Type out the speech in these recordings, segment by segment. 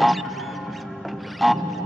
Thank you.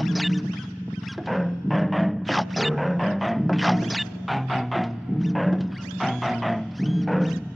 Thank you.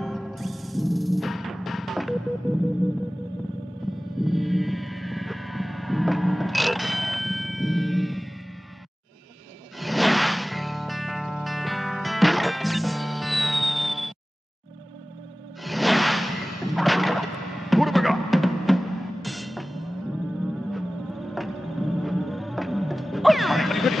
morning. Good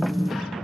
morning.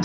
Oh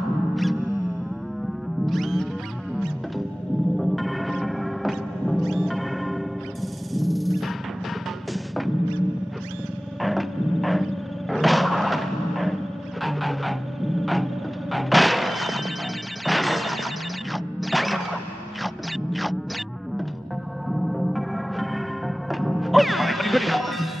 my goodness!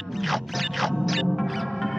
よっ!